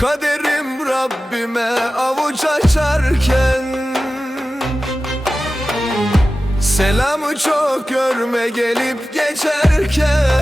Kaderim Rabbime avuç açarken Selamı çok görme gelip geçerken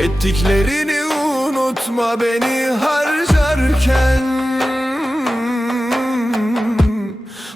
Ettiklerini unutma beni harcarken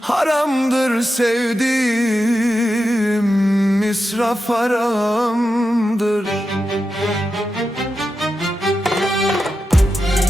Haramdır sevdi israf haramdır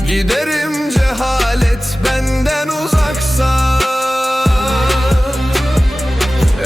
Giderim cehalet benden uzaksa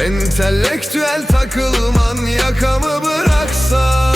Entelektüel takılman yakamı bıraksa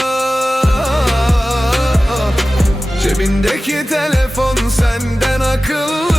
Cebindeki telefon senden akıllıysa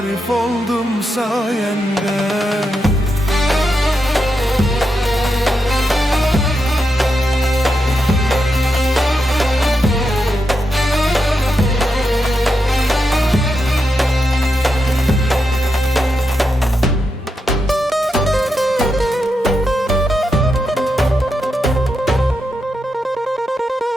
Arif oldum sayende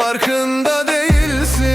farkında değilsin.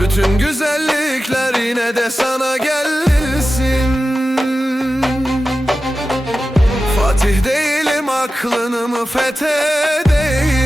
Bütün güzellikler yine de sana gelsin. Fatih değilim aklını mı fethedeyim?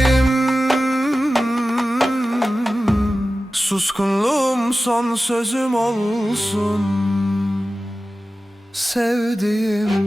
Suskunluğum son sözüm olsun. Sevdiğim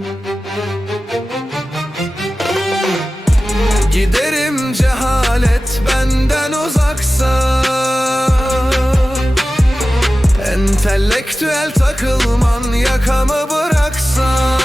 Entelektüel takılman yakamı bıraksa.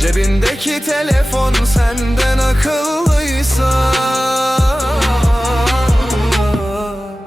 Cebindeki telefon senden akıllıysa.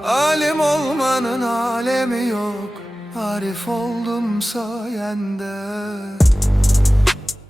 Alim olmanın alemi yok. Arif oldum sayende.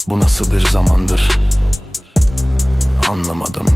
Bu nasıl bir zamandır? Anlamadım.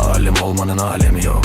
Alim olmanın alemi yok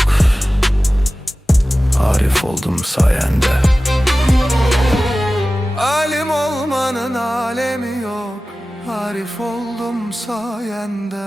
Arif oldum sayende. Alim olmanın alemi yok. Arif oldum sayende